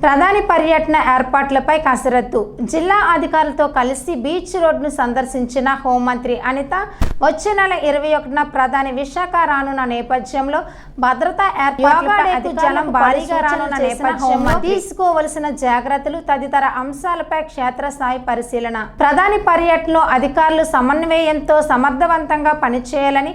ప్రధాని పర్యటన ఏర్పాట్లపై కసరత్తు. జిల్లా అధికారులతో కలిసి బీచ్ రోడ్ను సందర్శించిన హోంమంత్రి అనిత వచ్చే నెల ఇరవై ఒకటిన ప్రధాని విశాఖ రానున్న నేపథ్యంలో భద్రతా ఏర్పాట్లపై జలం భారీగా రానున్న నేపథ్యంలో తీసుకోవలసిన జాగ్రత్తలు తదితర అంశాలపై క్షేత్రస్థాయి పరిశీలన. ప్రధాని పర్యటనలో అధికారులు సమన్వయంతో సమర్థవంతంగా పనిచేయాలని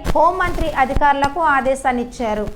హోంమంత్రి అధికారులకు ఆదేశాన్నిచ్చారు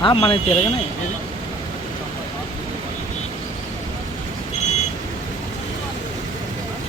ఆ మనం తిరగనే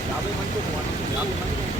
యాభై మంది